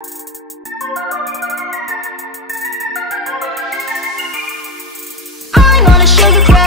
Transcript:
I'm on a sugar.